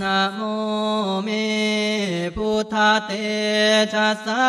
นะโมเมพุ ทธเตชะสา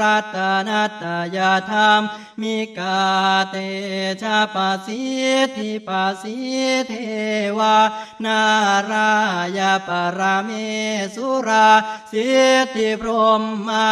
รัตนัตยธรรมมิกาเตชะปัสสิทธิปัสสิเทวา นารายปรเมสุราสิทธิพรหมมา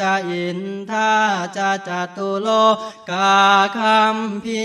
จะอินทาจะจตุโลกาคัมพี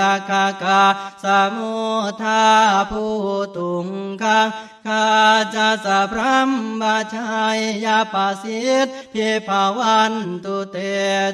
ลากากาสมุทาผู้ตุงคังข้าจะสัพรัมบาชัยยาปาสิทธิภาวันตุเต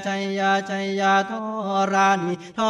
ชัยยาชัยยาทรานิท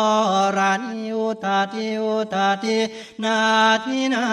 รานิอุตาทิอุตาทินาทินา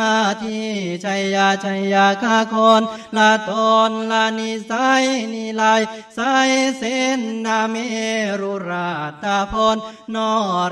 ทิชัยยาชัยยาข้าคนละตนละนิสัยนิลายสายเส้นนาเมรุราตาพลน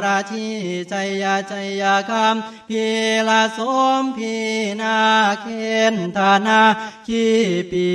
ราชีชัยยาชัยยาคำพีลาสมพีนาเคนธนาขีปี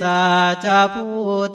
สาจาภู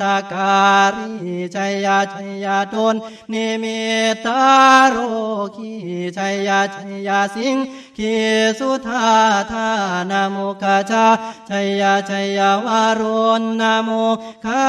ตาการิชัยยาชัยยาตนนิมิตาโรคีชัยยาชัยยาสิงคีสุธาธานาโมคาชาชัยยาชัยยาวารุณนาโมคา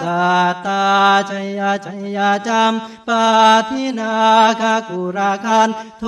สาตาชัยยาชัยยาจามปาทินาคากุราคันโท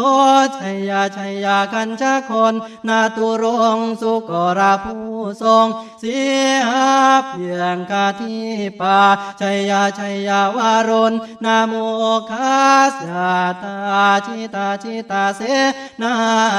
ชัยยาชัยยาคันชะคนนาตุรงสุกราผู้ทรงเสียเพียงคาที่ปาชัยยาชัยยาวารุณนาโมคาสาตาชิตาชิตาเสนา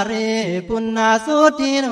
รีปุณณสุทิโน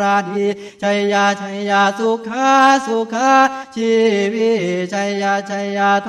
ราดีชัยยาชัยยาสุขาสุขาชีวิชัยยาชัยยาท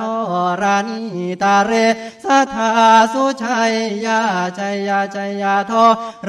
รานิตาเรสัทธาสุชัยยาชัยยาชัยยาท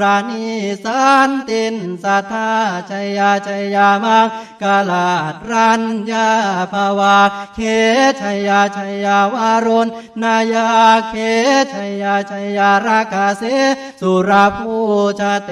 รานิสันตินสัทธาชัยยาชัยยามังกาลาดรัญญาภาวาเคชัยยาชัยยาวารุณนายาเคชัยยาชัยยาราคาเสสุราภูชาเต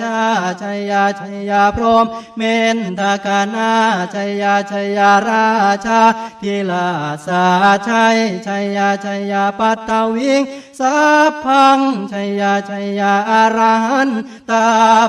ชาชัยยาชัยยาพรมเมนทกานาชัยยาชัยยาราชาทิลาสาชัยชัยยาชัยยาปัตตวิง สัพพังชัยยาชัยยาอารันตา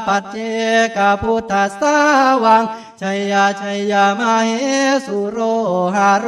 ปัจเจกพุทธสาวังชัยยาชัยยามาเหสุโรหาโร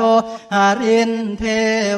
หารินเท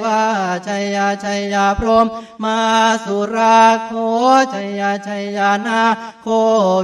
วาชัยยาชัยยาพรหมมาสุราโคชัยยาชัยยานาโค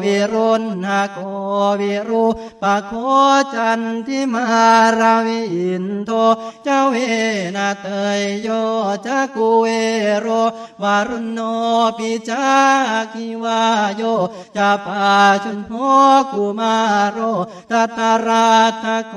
วิรุณนาโควิรุปะโคจันทิมาราวิินโทเจ้าเวนาเตยโยจักกุเวโรวารุณโนปิจากิวาโยจะปาชุนโหกุมาโรตัตตาราทโก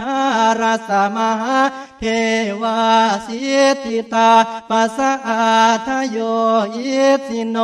ทาราสมหา เทวาสิทิตาปัสสะอาทโยอิสิโน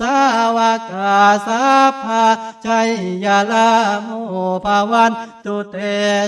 สาวกาสัพพะชัยยาลาโมภาวันตุเต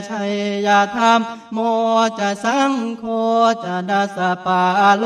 ชัยยาธรรมโมจะสังโฆจะดัสสะปาโล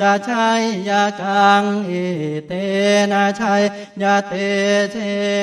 จะชัยยากังเอเตนะชัยยาเตเช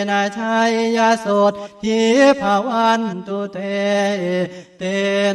นะชัยยาสดทิภาวันตุเตเต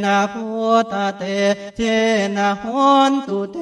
นะพุทธเตเทนะหนตุเต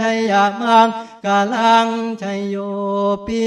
ชัยยมังกาลังชัยโยปี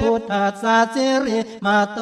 พุทธัสสะสิริมาโต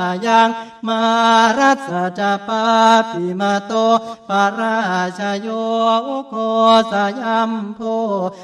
อายังมารัสสะจะปาปิมาโตปาราชโยอุโคสยัมโพ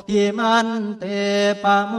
ทิมันเตปโม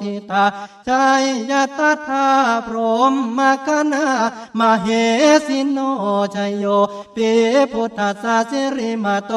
ทิตาชัยยตถาพรหมคณามาเหสิโนชัยโยปีพุทธัสสะสิริมาโต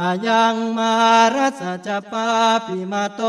อายังมารัสจะปาปิมาโต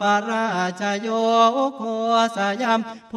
ปาราชโยโคสยัมโพ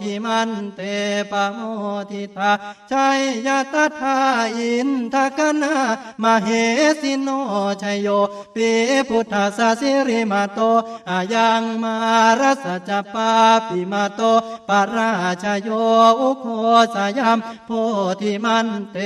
ธิมันเตปโมทิตาชัยยตถาอินทกนามาเหสิโนชัยโยปีพุทธสสะสิริมาโตอายังมารัสจะปาปิมาโตปาราชโยโคสยัมโพธิมันเต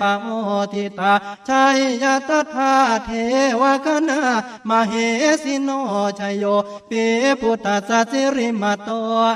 ปโมทิตาชัยยตถาเทวคณามาเหสิโนชัยโยปีพุทธสสิริมาโต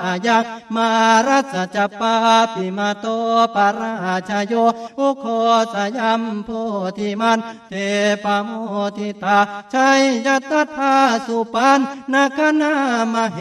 อายังมารัสจปาปิมาโตปราชโยอุโคสยัมโพธิมันเตปโมทิตาชัยยตถาสุปันนาคณามเห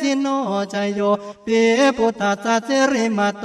สิโนชยโยปีพุทธสัสิริมาโต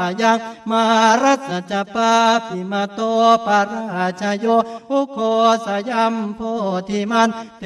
อายังมารัสจปาปิมาโตปาราชโยอุโคสยัมโพธิมันเต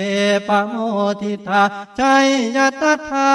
ปโมทิตาชัยยตถา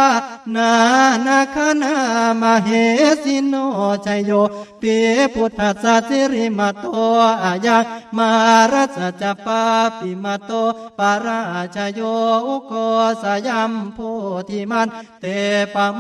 นานาคณามเหสิโนชยโยปีพุทธสัสสิริมาโตอายังมารัสจปาปิมาโตปาราชโยอุโคสยัมโพธิมันเตปโม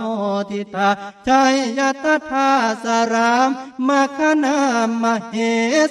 ทิตาชัยยตถาสารามมคณามเห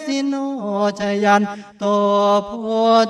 สิโนชยันโตโพ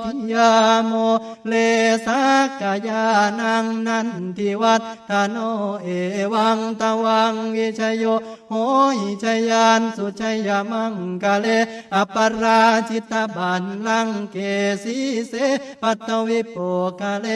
ธิยาโมเลสากายานังนันทิวัฒโนเอวังตวังวิชโยโหยชยานสุชยมังกะเลอปราชิตบันลังเกสีเสปัตวิปุกะเล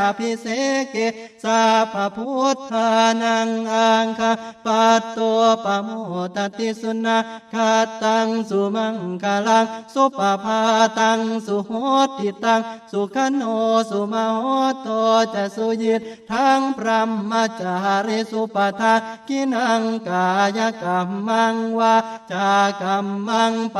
อภิเสเกสาพพุทธานังอังคาปัตโตปโมตติสุนาคาตังสุมังคลังสุปภาตังสุโหติตังสุขโนสุมาโหโตจะสุยิตทั้งพระมจาริสุปทากินังกายกรรมังวาจากรรมังป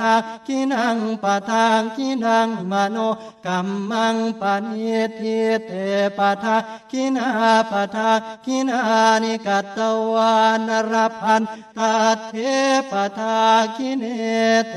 ทากินังปทากินังมโนกรรมังปณิทิเตปทากินาปทากินานิกัตตวานรพันตัดเทปทากิเนเต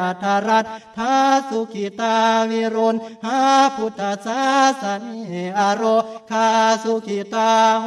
อัทรัตทาสุขิตาวิรุณหาพุทธศาสนิอโรคาสุขิตาโห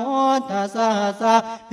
ตัสสะสะเพ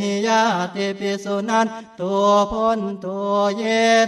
หิยาเตปิสุนันตัวพ้นตัวเย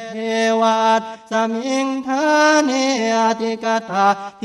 เทวัตสมิงทาเนอติกตาเท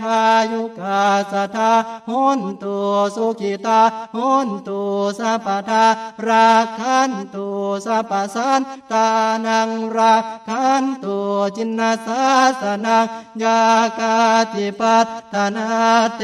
คายุกาสทาโหนตัวสุขิตาโหนตัวสัพพทาราคันตัวสัพพสันตานังราคัันตัวจินนาสาสนังยากาติปัตตนาเต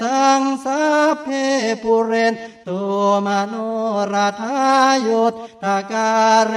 สังสาเพปุเรนตัวมโนราทายุตตาการเร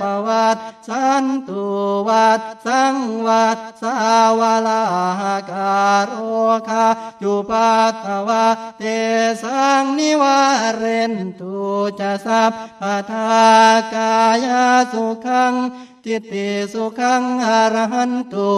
ปวัตสันตุวัตสังวัตสาวลาการโรคาจุปัตวะเตสังนิวาเรนตุจะสัพพทากายสุขัง ทิฏฐิสุขังอรหันตุ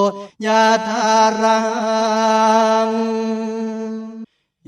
ยาธารัง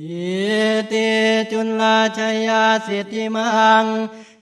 อิติจุลาชยาสิทธิมัง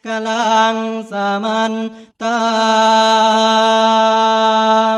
กลังสามันตั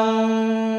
ง